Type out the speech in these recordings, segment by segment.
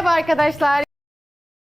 Merhaba arkadaşlar.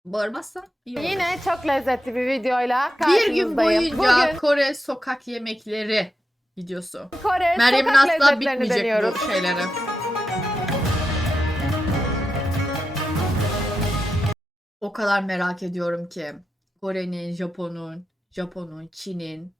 Bağırmazsan iyi olur. Yine çok lezzetli bir videoyla bir gün karşınızdayım. boyunca Bugün Kore sokak yemekleri videosu. Kore Meryem'in sokak asla lezzetlerini bitmeyecek deniyoruz. bu şeyleri. O kadar merak ediyorum ki Kore'nin, Japon'un, Japon'un, Çin'in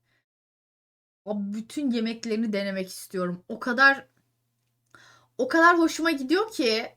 o bütün yemeklerini denemek istiyorum. O kadar o kadar hoşuma gidiyor ki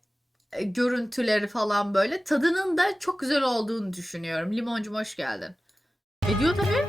görüntüleri falan böyle. Tadının da çok güzel olduğunu düşünüyorum. Limoncum hoş geldin. Ediyor tabii.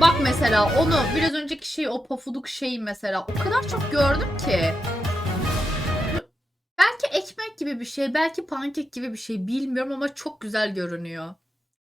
Bak mesela onu biraz önceki şey o pofuduk şeyi mesela o kadar çok gördüm ki. Belki ekmek gibi bir şey, belki pankek gibi bir şey bilmiyorum ama çok güzel görünüyor.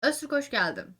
Öztürk hoş geldin.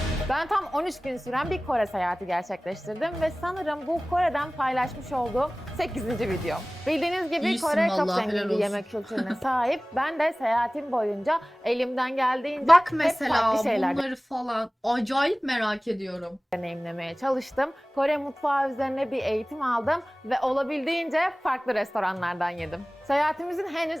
Ben tam 13 gün süren bir Kore seyahati gerçekleştirdim ve sanırım bu Kore'den paylaşmış olduğum 8. video. Bildiğiniz gibi İyisin Kore çok vallahi, helal zengin bir olsun. yemek kültürüne sahip. Ben de seyahatim boyunca elimden geldiğince Bak hep mesela farklı şeyler bunları falan acayip merak ediyorum. deneyimlemeye çalıştım. Kore mutfağı üzerine bir eğitim aldım ve olabildiğince farklı restoranlardan yedim. Seyahatimizin henüz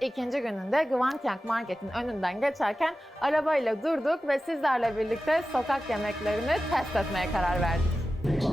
ikinci gününde Gwangyang Market'in önünden geçerken arabayla durduk ve sizlerle birlikte sokak yemeklerini test etmeye karar verdik.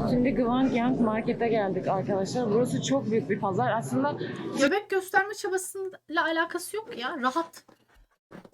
Şimdi Gwangyang Market'e geldik arkadaşlar. Burası çok büyük bir pazar. Aslında Göbek gösterme çabasıyla alakası yok ya. Rahat.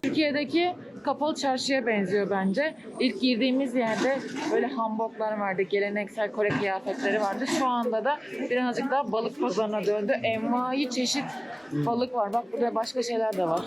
Türkiye'deki kapalı çarşıya benziyor bence. İlk girdiğimiz yerde böyle hanboklar vardı, geleneksel Kore kıyafetleri vardı. Şu anda da birazcık daha balık pazarına döndü. Envai çeşit balık var. Bak burada başka şeyler de var.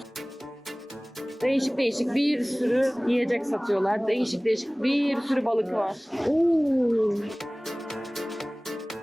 Değişik değişik bir sürü yiyecek satıyorlar. Değişik değişik bir sürü balık var. Oo.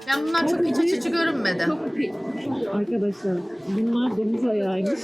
Yani bunlar çok iç açıcı görünmedi. Arkadaşlar bunlar domuz ayağıymış.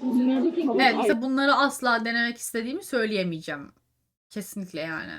Tavuk Evet mesela bunları asla denemek istediğimi söyleyemeyeceğim. Kesinlikle yani.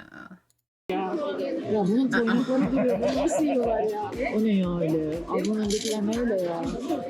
Ya bunun toynakları duruyor. Bunu nasıl yiyorlar ya? O ne ya öyle? Adana'dakiler ne öyle ya?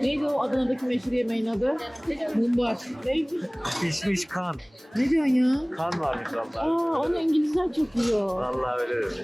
Neydi o Adana'daki meşhur yemeğin adı? Mumbar. Neydi? Pişmiş kan. Ne diyorsun ya? Kan varmış valla. Aa onu İngilizler çok yiyor. Vallahi öyle demiş.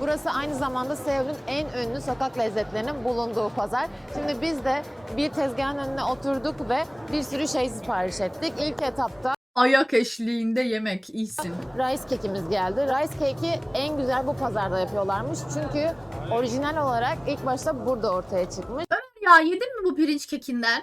Burası aynı zamanda Seul'ün en ünlü sokak lezzetlerinin bulunduğu pazar. Şimdi biz de bir tezgahın önüne oturduk ve bir sürü şey sipariş ettik. İlk etapta Ayak eşliğinde yemek iyisin. rice cake'imiz geldi. Rice cake'i en güzel bu pazarda yapıyorlarmış. Çünkü orijinal olarak ilk başta burada ortaya çıkmış. Ya yedin mi bu pirinç kekinden?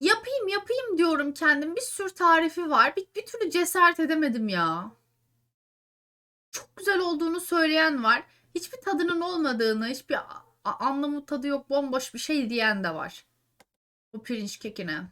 Yapayım yapayım diyorum kendim. Bir sürü tarifi var. Bir, bir türlü cesaret edemedim ya. Çok güzel olduğunu söyleyen var. Hiçbir tadının olmadığını, hiçbir anlamı tadı yok, bomboş bir şey diyen de var. Bu pirinç kekine.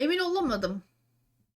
Emin olamadım.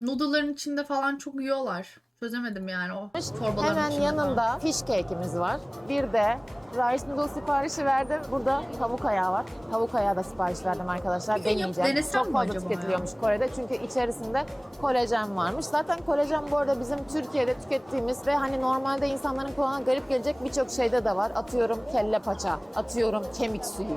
Noodle'ların içinde falan çok yiyorlar. Çözemedim yani o çorbaların Hemen içinde falan. yanında fish cake'imiz var. Bir de rice noodle siparişi verdim. Burada tavuk ayağı var. Tavuk ayağı da sipariş verdim arkadaşlar. Bir gün yapıp Deneyeceğim. denesem Çok mi fazla acaba tüketiliyormuş Kore'de. Çünkü içerisinde kolajen varmış. Zaten kolajen bu arada bizim Türkiye'de tükettiğimiz ve hani normalde insanların kulağına garip gelecek birçok şeyde de var. Atıyorum kelle paça, atıyorum kemik suyu,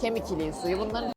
kemik iliği suyu. Bunların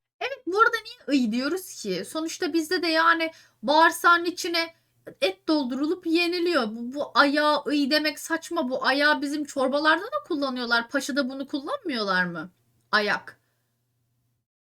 Bu arada niye ıy diyoruz ki? Sonuçta bizde de yani bağırsağın içine et doldurulup yeniliyor. Bu, bu ayağı ıy demek saçma. Bu ayağı bizim çorbalarda da kullanıyorlar. Paşa'da bunu kullanmıyorlar mı? Ayak.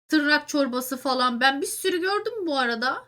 Tırnak çorbası falan. Ben bir sürü gördüm bu arada.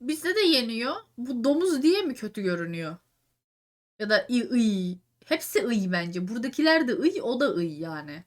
Bizde de yeniyor. Bu domuz diye mi kötü görünüyor? Ya da ıy ıy. Hepsi ıy bence. Buradakiler de ıy, o da ıy yani.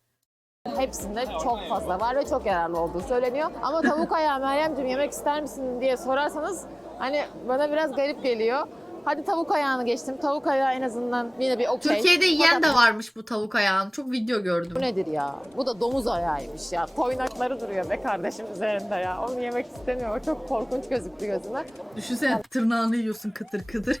Hepsinde çok fazla var ve çok yararlı olduğu söyleniyor. Ama tavuk ayağı Meryem'cim yemek ister misin diye sorarsanız hani bana biraz garip geliyor. Hadi tavuk ayağını geçtim. Tavuk ayağı en azından yine bir okey. Türkiye'de yiyen de varmış bu tavuk ayağını. Çok video gördüm. Bu nedir ya? Bu da domuz ayağıymış ya. Toynakları duruyor be kardeşim üzerinde ya. Onu yemek istemiyorum. O çok korkunç gözüktü gözüme. Düşünsene tırnağını yiyorsun kıtır kıtır.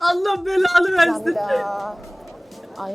Allah belanı versin. Ay,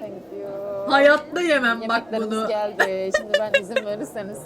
thank you. Hayatta yemem bak Yemeklerimiz bunu. geldi. Şimdi ben izin verirseniz.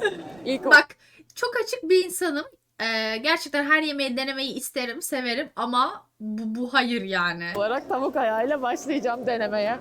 ilk o- Bak çok açık bir insanım. Ee, gerçekten her yemeği denemeyi isterim, severim ama bu, bu hayır yani. olarak tavuk ayağıyla başlayacağım denemeye.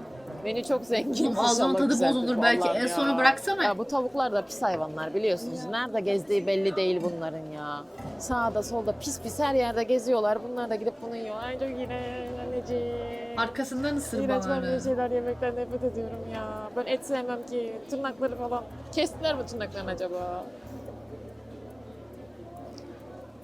Beni çok zengin. Oğlum İnşallah tadı güzeldir bozulur belki. vallahi En ya. sonu bıraksana. Ya bu tavuklar da pis hayvanlar biliyorsunuz. Nerede gezdiği belli değil bunların ya. Sağda solda pis pis her yerde geziyorlar. Bunlar da gidip bunu yiyor. Ay çok iğrenç anneciğim. Arkasından ısır İğrenç ben böyle şeyler yemekten nefret ediyorum ya. Ben et sevmem ki. Tırnakları falan. Kestiler mi tırnaklarını acaba?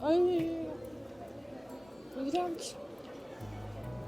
Ay. İğrenç.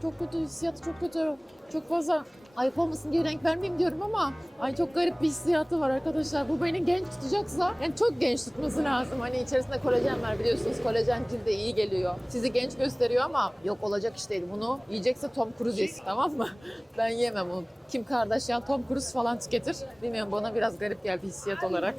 Çok kötü hissiyatı çok kötü. Çok fazla ayıp olmasın diye renk vermeyeyim diyorum ama ay çok garip bir hissiyatı var arkadaşlar. Bu beni genç tutacaksa yani çok genç tutması lazım. Hani içerisinde kolajen var biliyorsunuz. Kolajen cilde iyi geliyor. Sizi genç gösteriyor ama yok olacak iş değil. Bunu yiyecekse Tom Cruise yesin tamam mı? Ben yemem onu. Kim Kardashian, Tom Cruise falan tüketir. Bilmiyorum bana biraz garip geldi hissiyat olarak.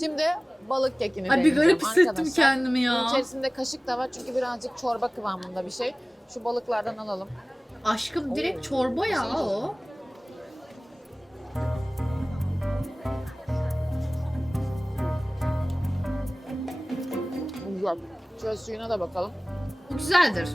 Şimdi balık kekini Ay bir garip hissettim arkadaşlar. kendimi Bunun ya. içerisinde kaşık da var çünkü birazcık çorba kıvamında bir şey. Şu balıklardan alalım. Aşkım direkt çorba ya o. Güzel. Şöyle suyuna da bakalım. Bu güzeldir.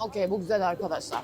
Okey bu güzel arkadaşlar.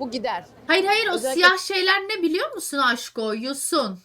Bu gider. Hayır hayır o Özellikle- siyah şeyler ne biliyor musun aşko? Yosun.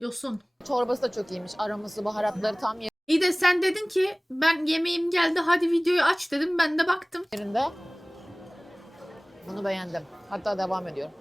Yosun. Çorbası da çok iyiymiş. Aroması, baharatları tam İyi de sen dedin ki ben yemeğim geldi hadi videoyu aç dedim ben de baktım. yerinde. Bunu beğendim. Hatta devam ediyorum.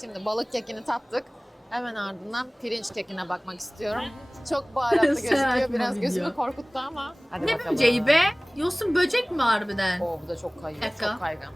Şimdi balık kekini tattık. Hemen ardından pirinç kekine bakmak istiyorum. Çok baharatlı gözüküyor. Biraz gözümü korkuttu ama. Hadi Ne bakalım. böceği be? Yosun böcek mi harbiden? Oo bu da çok. Dakika. Çok kaygan.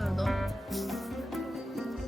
Pardon.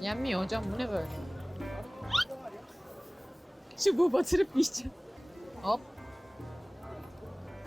Yenmiyor hocam bu ne böyle? Çubuğu batırıp yiyeceğim. Hop.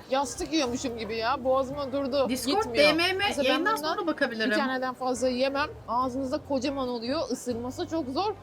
Yastık yiyormuşum gibi ya. Boğazıma durdu. Discord Gitmiyor. DMM Mesela yayından sonra Bir bakabilirim. taneden fazla yemem. Ağzınızda kocaman oluyor. Isırması çok zor.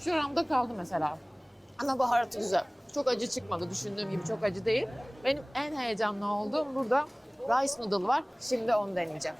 Şuramda kaldı mesela. Ama baharatı güzel. Çok acı çıkmadı. Düşündüğüm gibi çok acı değil. Benim en heyecanlı olduğum burada rice noodle var. Şimdi onu deneyeceğim.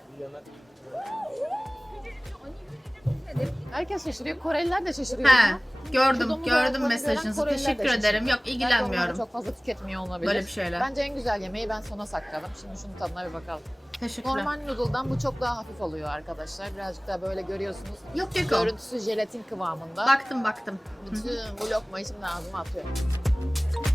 Herkes şaşırıyor. Koreliler de şaşırıyor. He, gördüm gördüm mesajınızı. Teşekkür ederim. Yok ilgilenmiyorum. çok fazla tüketmiyor olabilir. Böyle bir şeyler. Bence en güzel yemeği ben sona sakladım. Şimdi şunun tadına bir bakalım. Teşekkürler. Normal noodle'dan bu çok daha hafif oluyor arkadaşlar. Birazcık daha böyle görüyorsunuz. Yok yok. Görüntüsü jelatin kıvamında. Baktım baktım. Bütün bu lokmayı şimdi ağzıma atıyorum.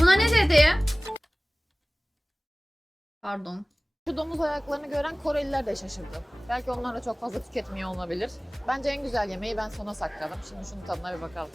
Buna ne dedi? Pardon. Şu domuz ayaklarını gören Koreliler de şaşırdı. Belki onlar da çok fazla tüketmiyor olabilir. Bence en güzel yemeği ben sona sakladım. Şimdi şunun tadına bir bakalım.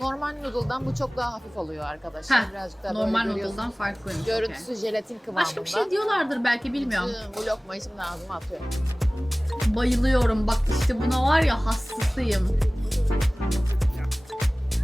Normal noodle'dan bu çok daha hafif oluyor arkadaşlar. Heh, Birazcık daha Normal böyle görüyorsunuz. noodle'dan farklıymış. okey. Görüntüsü jelatin kıvamında. Başka bir şey diyorlardır belki bilmiyorum. Bütün bu lokmayı şimdi ağzıma atıyorum. Bayılıyorum. Bak işte buna var ya hastasıyım.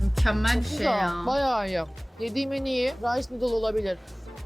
Mükemmel bir şey Güzel, ya. Bayağı iyi. Yediğim en iyi rice noodle olabilir.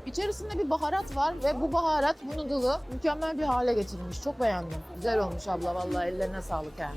İçerisinde bir baharat var ve bu baharat bu noodle'ı mükemmel bir hale getirmiş. Çok beğendim. Güzel olmuş abla vallahi ellerine sağlık yani.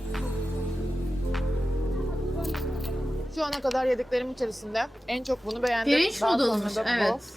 Şu ana kadar yediklerim içerisinde en çok bunu beğendim. Pirinç Daha sonra da evet.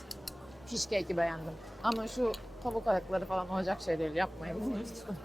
Fish cake'i beğendim. Ama şu tavuk ayakları falan olacak şey değil. Yapmayın bunu lütfen.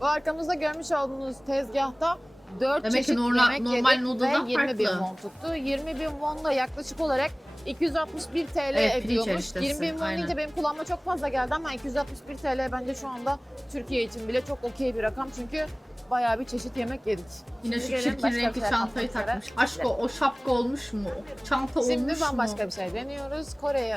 Bu arkamızda görmüş olduğunuz tezgahta 4 Demek ki çeşit normal- yemek normal yedik noodle'dan ve 20 bin farklı. won tuttu. 20 bin won da yaklaşık olarak 261 TL Evet, pirinç ediyormuş. eriştesi, 20 bin won aynen. deyince benim kulağıma çok fazla geldi ama 261 TL bence şu anda Türkiye için bile çok okey bir rakam. Çünkü bayağı bir çeşit yemek yedik. Yine Şimdi şu gelelim çirkin başka bir renkli şey çantayı yapmak takmış. üzere. Aşko o şapka olmuş mu? Çanta Şimdi olmuş bambaşka mu? bir şey deniyoruz. Kore'ye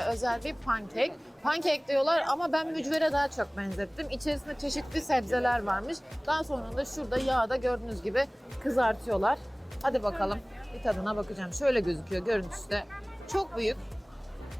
özel bir pankek. Pankek diyorlar ama ben mücvere daha çok benzettim. İçerisinde çeşitli sebzeler varmış. Daha sonra da şurada yağda gördüğünüz gibi kızartıyorlar. Hadi bakalım bir tadına bakacağım. Şöyle gözüküyor görüntüsü de. Çok büyük.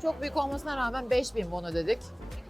Çok büyük olmasına rağmen 5000 won ödedik.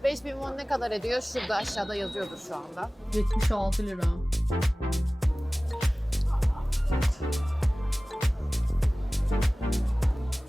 5000 won ne kadar ediyor? Şurada aşağıda yazıyordur şu anda. 76 lira.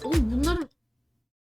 Oğlum bunların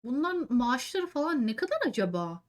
bunların maaşları falan ne kadar acaba?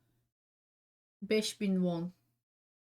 5000 won.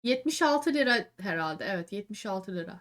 76 lira herhalde. Evet 76 lira.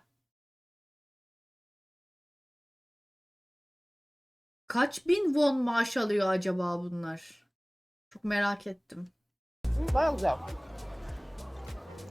Kaç bin won maaş alıyor acaba bunlar? Çok merak ettim. Baya güzel.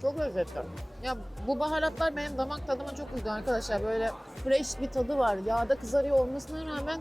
Çok lezzetli. Ya bu baharatlar benim damak tadıma çok uydu arkadaşlar. Böyle fresh bir tadı var. Yağda kızarıyor olmasına rağmen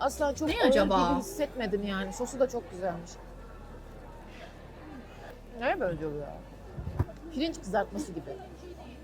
asla çok Ne ağır acaba? gibi hissetmedim yani. Sosu da çok güzelmiş. Neye benziyor bu ya? Pirinç kızartması gibi.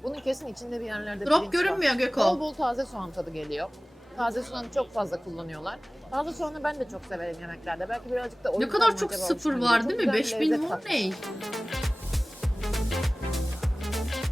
Bunun kesin içinde bir yerlerde Drop pirinç görünmüyor var. Göko. Bol bol taze soğan tadı geliyor. Taze soğanı çok fazla kullanıyorlar. Taze soğanı ben de çok severim yemeklerde. Belki birazcık da o Ne yüzden kadar mi çok acaba sıfır hoşuma var gidiyor. değil mi? Çok güzel 5000 lezzet katmış. ne?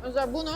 Özel bunu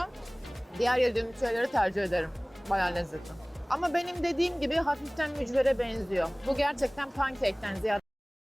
diğer yediğim şeyleri tercih ederim. Bayağı lezzetli. Ama benim dediğim gibi hafiften mücvere benziyor. Bu gerçekten pancake'ten ziyade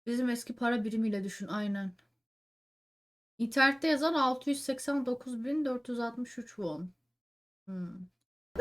Bizim eski para birimiyle düşün aynen. İnternette yazan 689.463 won. Hmm.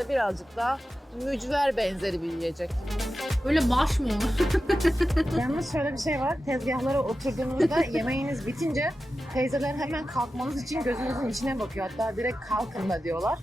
Birazcık daha mücver benzeri bir yiyecek. Böyle maaş mı olur? Yalnız şöyle bir şey var. Tezgahlara oturduğunuzda yemeğiniz bitince teyzeler hemen kalkmanız için gözünüzün içine bakıyor. Hatta direkt kalkın da diyorlar.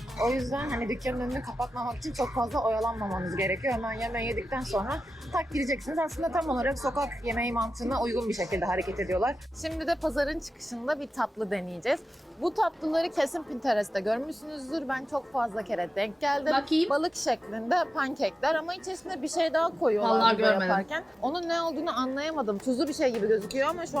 O yüzden hani dükkanın önünü kapatmamak için çok fazla oyalanmamanız gerekiyor. Hemen yemeği yedikten sonra tak gireceksiniz. Aslında tam olarak sokak yemeği mantığına uygun bir şekilde hareket ediyorlar. Şimdi de pazarın çıkışında bir tatlı deneyeceğiz. Bu tatlıları kesin Pinterest'te görmüşsünüzdür. Ben çok fazla kere denk geldim. Bakayım. Balık şeklinde pankekler ama içerisine bir şey daha koyuyorlar Vallahi görmedim. yaparken. Onun ne olduğunu anlayamadım. Tuzlu bir şey gibi gözüküyor ama şu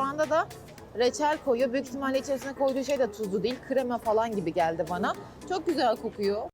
anda da reçel koyuyor. Büyük ihtimalle içerisine koyduğu şey de tuzlu değil. Krema falan gibi geldi bana. Çok güzel kokuyor.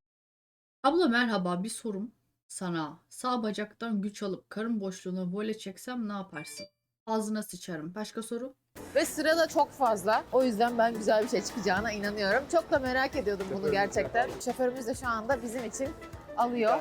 Abla merhaba bir sorum sana. Sağ bacaktan güç alıp karın boşluğuna böyle çeksem ne yaparsın? Ağzına sıçarım. Başka soru? Ve sıra da çok fazla. O yüzden ben güzel bir şey çıkacağına inanıyorum. Çok da merak ediyordum bunu gerçekten. Şoförümüz de şu anda bizim için alıyor.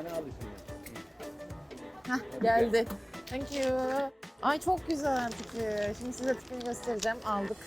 Heh, geldi. Thank you. Ay çok güzel tipi. Şimdi size tipini göstereceğim. Aldık.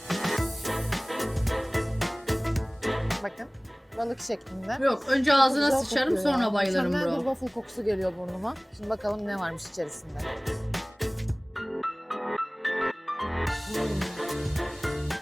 Bakın. Balık şeklinde. Yok önce ağzına güzel sıçarım kokuyor sonra ya. bayılırım Mükemmel bir waffle kokusu geliyor burnuma. Şimdi bakalım ne varmış içerisinde. Hmm.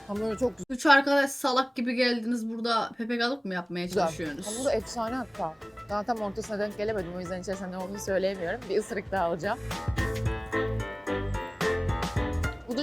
Hamuru çok güzel. Üç arkadaş salak gibi geldiniz burada pepekalık mı yapmaya çalışıyorsunuz? Hamuru efsane hatta. Daha tam ortasına denk gelemedim o yüzden içerisinde ne olduğunu söyleyemiyorum. Bir ısırık daha alacağım.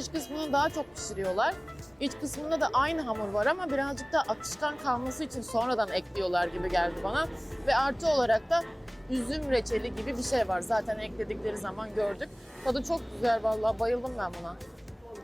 Dış kısmını daha çok pişiriyorlar. İç kısmında da aynı hamur var ama birazcık da akışkan kalması için sonradan ekliyorlar gibi geldi bana. Ve artı olarak da üzüm reçeli gibi bir şey var. Zaten ekledikleri zaman gördük. Tadı çok güzel vallahi bayıldım ben buna.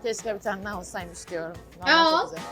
Keşke bir tane daha olsaymış diyorum. Vallahi çok güzel.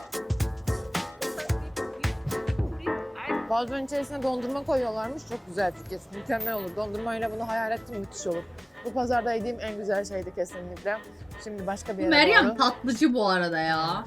Bazen içerisine dondurma koyuyorlarmış. Çok güzel fikir. Mükemmel olur. Dondurmayla bunu hayal ettim. Müthiş olur. Bu pazarda yediğim en güzel şeydi kesinlikle. Şimdi başka bir yere Meryem doğru. tatlıcı bu arada ya.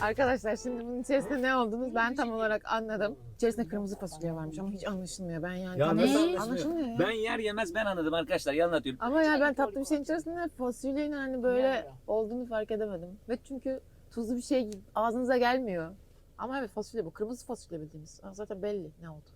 Arkadaşlar şimdi bunun içerisinde ne olduğunu ben tam olarak anladım. İçerisinde kırmızı fasulye varmış ama hiç anlaşılmıyor. Ben yani Ya tam- nasıl anlaşılmıyor? anlaşılmıyor ya. Ben yer yemez ben anladım arkadaşlar iyi anlatıyorum. Ama ya ben tatlı bir şeyin içerisinde fasulyenin hani böyle olduğunu fark edemedim. Ve çünkü tuzlu bir şey ağzınıza gelmiyor. Ama evet fasulye bu. Kırmızı fasulye bildiğiniz. Aa, Zaten belli ne oldu.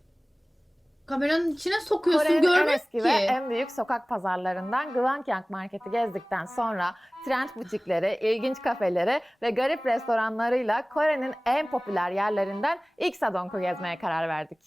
Kameranın içine sokuyorsun Kore'nin en görmek eski ki. ve en büyük sokak pazarlarından Gwangyang Market'i gezdikten sonra trend butikleri, ilginç kafeleri ve garip restoranlarıyla Kore'nin en popüler yerlerinden Iksadong'u gezmeye karar verdik.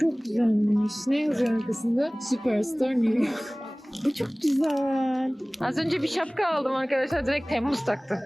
Çok güzelmiş. Ne yazıyor arkasında? Superstar New York. Bu çok güzel. Az önce bir şapka aldım arkadaşlar. Direkt Temmuz taktım.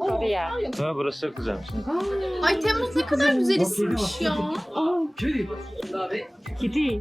Korea. Ha burası çok güzelmiş. Ay Temmuz ne kadar güzel isimmiş ya. Kitty.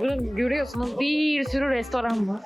Burada görüyorsunuz bir sürü restoran var.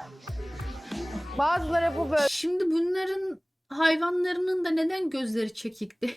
Bazıları bu Şimdi bunların hayvanlarının da neden gözleri çekikti?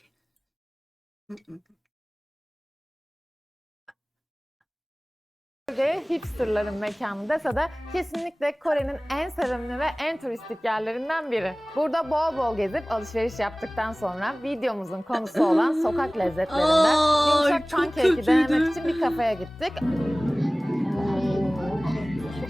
Bölge hipsterların mekanı dese de kesinlikle Kore'nin en sevimli ve en turistik yerlerinden biri. Burada bol bol gezip alışveriş yaptıktan sonra videomuzun konusu olan sokak lezzetlerinden yumuşak çok pancake'i kötüydü. denemek için bir kafeye gittik.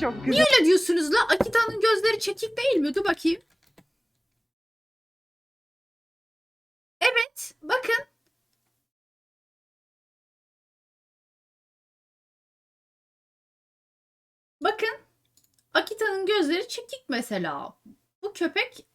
Çok güzel. Öyle diyorsunuz la Akita'nın gözleri çekik değil mi? Dur bakayım. Evet bakın. Bakın. Akita'nın gözleri çekik mesela. Bu köpek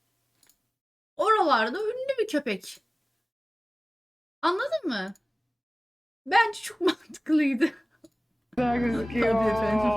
oralarda ünlü bir köpek. Anladın mı? Bence çok mantıklıydı. gözüküyor. Tabii efendim.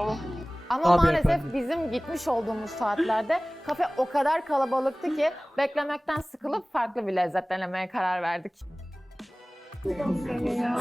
Ama Tabii maalesef efendim. bizim gitmiş olduğumuz saatlerde kafe o kadar kalabalıktı ki beklemekten sıkılıp farklı bir lezzet denemeye karar verdik.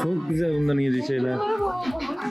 Çok güzel bunların yediği şeyler.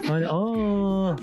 Hani aa.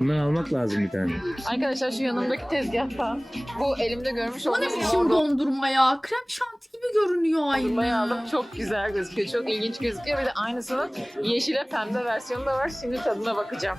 Bundan almak lazım bir tane. Arkadaşlar şu yanımdaki tezgahta bu elimde görmüş Bu ne olduğunuz biçim dondurma ya? Krem şanti gibi görünüyor dondurmayı aldım. aynı. Çok güzel gözüküyor. Çok ilginç gözüküyor. Bir de aynısının yeşile pembe versiyonu da var. Şimdi tadına bakacağım.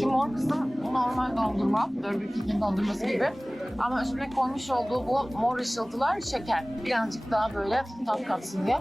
Şu mor kısım normal dondurma. King'in dondurması gibi. Ama üstüne koymuş olduğu bu mor ışıltılar şeker. Birazcık daha böyle tat katsın diye.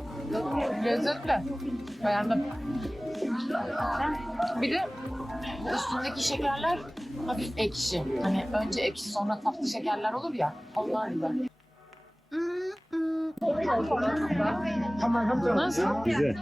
Lezzetli. Beğendim. Bir de bu üstündeki şekerler hafif ekşi. Hani önce ekşi sonra tatlı şekerler olur ya. Onlar gibi. Nasıl? Güzel.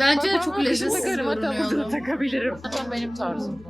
Bence de çok lezzetli görünüyordu. takabilirim. Zaten benim tarzım.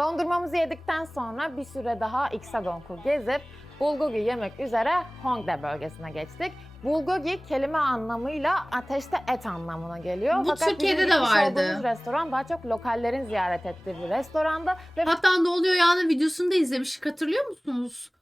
Dondurmamızı yedikten sonra bir süre daha Iksagonku gezip bulgogi yemek üzere Hongdae bölgesine geçtik. Bulgogi kelime anlamıyla ateşte et anlamına geliyor. Bu Fakat Türkiye'de bizim de vardı. olduğumuz restoran daha çok lokallerin ziyaret ettiği bir restoranda ve Hatta ne oluyor yani videosunu da izlemiştik hatırlıyor musunuz?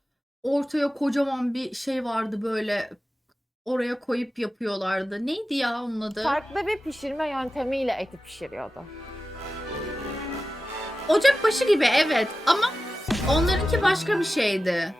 Ortaya kocaman bir şey vardı böyle oraya koyup yapıyorlardı. Neydi ya onun adı? farklı bir pişirme yöntemiyle eti pişiriyordu. Ocakbaşı gibi evet ama onlarınki başka bir şeydi.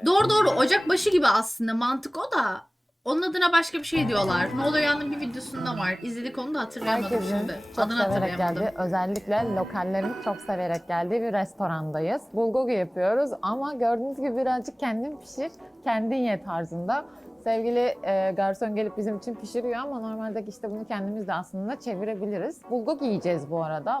Doğru doğru ocakbaşı gibi aslında mantık o da. Onun adına başka bir şey diyorlar. Ne oluyor yani bir videosunda var. İzledik onu da hatırlayamadım Herkesin şimdi. çok Adını severek hatırlayamadım. geldiği, özellikle lokallerin çok severek geldiği bir restorandayız. Bulgogi yapıyoruz ama gördüğünüz gibi birazcık kendin pişir, kendin ye tarzında. Sevgili e, garson gelip bizim için pişiriyor ama normalde işte bunu kendimiz de aslında çevirebiliriz. Bulgogi yiyeceğiz bu arada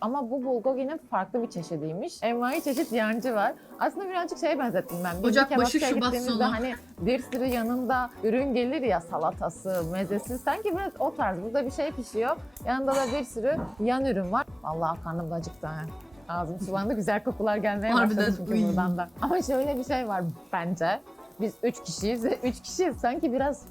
ama bu bulgogi'nin farklı bir çeşidiymiş. Envai çeşit yancı var. Aslında birazcık şeye benzettim ben. Biz Ocakbaşı kebapçıya Şubat sonu. Hani bir sürü yanında ürün gelir ya salatası, mezesi. Sanki biraz o tarz. Burada bir şey pişiyor. Yanında da bir sürü yan ürün var. Vallahi karnım da acıktı ha. Ağzım sulandı. Güzel kokular gelmeye Harbiden, başladı çünkü uy. buradan da. Ama şöyle bir şey var bence. Biz üç kişiyiz ve üç kişi sanki biraz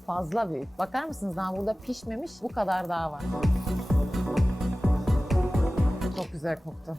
fazla büyük. Bakar mısınız daha burada pişmemiş bu kadar daha var. Çok güzel koktu.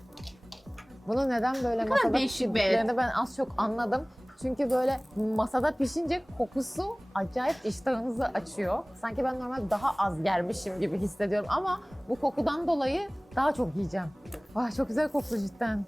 Bunu neden böyle masada bir et. pişirdiklerini ben az çok anladım. Çünkü böyle masada pişince kokusu acayip iştahınızı açıyor. Sanki ben normal daha az yermişim gibi hissediyorum ama bu kokudan dolayı daha çok yiyeceğim. Vay çok güzel koktu cidden.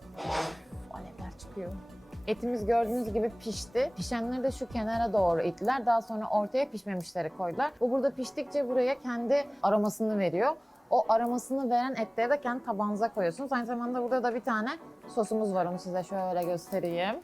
Alevler çıkıyor. Etimiz gördüğünüz gibi pişti. Pişenleri de şu kenara doğru ittiler. Daha sonra ortaya pişmemişleri koydular. Bu burada piştikçe buraya kendi aromasını veriyor. O aromasını veren etleri de kendi tabağınıza koyuyorsunuz. Aynı zamanda burada da bir tane sosumuz var. Onu size şöyle göstereyim.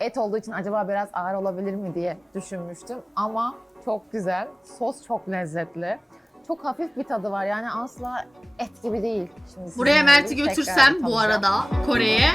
Et olduğu için acaba biraz ağır olabilir mi diye düşünmüştüm. Ama çok güzel. Sos çok lezzetli. Çok hafif bir tadı var. Yani asla et gibi değil. Şimdi Buraya Mert'i götürsem bu arada Kore'ye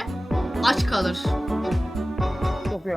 aç kalır. Çok iyi.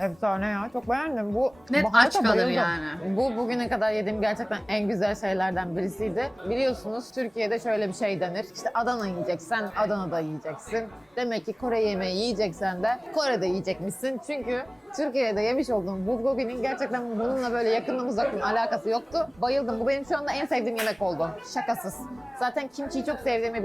Efsane ya. Çok beğendim. Bu Net baharata aç kalır bayıldım. yani. Bu bugüne kadar yediğim gerçekten en güzel şeylerden birisiydi. Biliyorsunuz Türkiye'de şöyle bir şey denir. İşte Adana yiyeceksen Adana'da yiyeceksin. Demek ki Kore yemeği yiyeceksen de Kore'de yiyecekmişsin. Çünkü Türkiye'de yemiş olduğum bulgogi'nin gerçekten bununla böyle yakından uzaktan alakası yoktu. Bayıldım. Bu benim şu anda en sevdiğim yemek oldu. Şakasız. Zaten kimchiyi çok sevdiğimi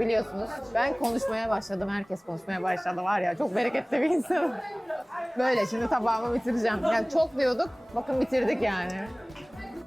biliyorsunuz. Ben konuşmaya başladım. Herkes konuşmaya başladı var ya. Çok bereketli bir insanım. Böyle şimdi tabağımı bitireceğim. Yani çok diyorduk. Bakın bitirdik yani.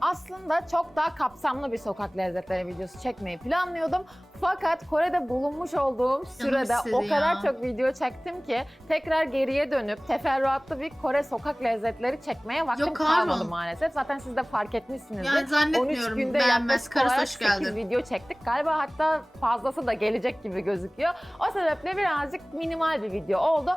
Aslında çok daha kapsamlı bir sokak lezzetleri videosu çekmeyi planlıyordum. Fakat Kore'de bulunmuş olduğum sürede o kadar ya. çok video çektim ki tekrar geriye dönüp teferruatlı bir Kore sokak lezzetleri çekmeye vaktim Yok, kalmadı Harun. maalesef. Zaten siz de fark etmişsinizdir. Yani 13 zannetmiyorum günde beğenmez. yaklaşık Karısı olarak hoş 8 geldin. video çektik. Galiba hatta fazlası da gelecek gibi gözüküyor. O sebeple birazcık minimal bir video oldu.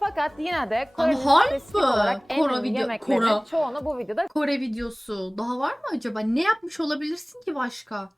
Fakat yine de harbi spesifik olarak en Kore video- yemeklerinin Kore. çoğunu bu videoda Kore videosu. Daha var mı acaba? Ne yapmış olabilirsin ki başka?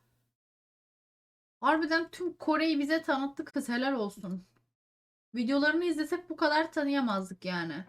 Harbiden tüm Kore'yi bize tanıttık kız helal olsun. Videolarını izlesek bu kadar tanıyamazdık yani.